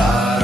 side.